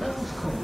Earl's Court.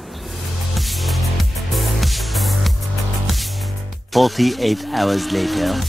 48 hours later.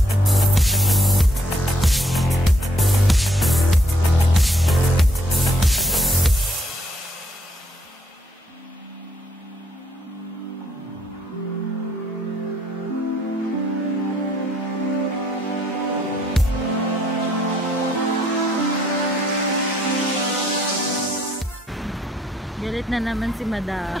Galit na naman si madam.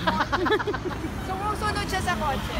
Sumusunod siya sa kotse.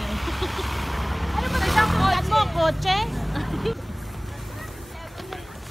ano ba isang kotse? mo, kotse?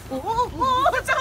Oo, oo, oo.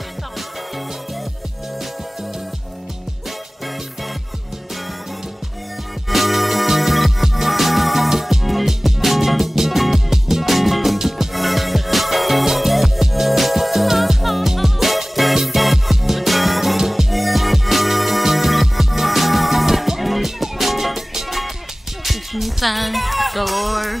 Sun galore.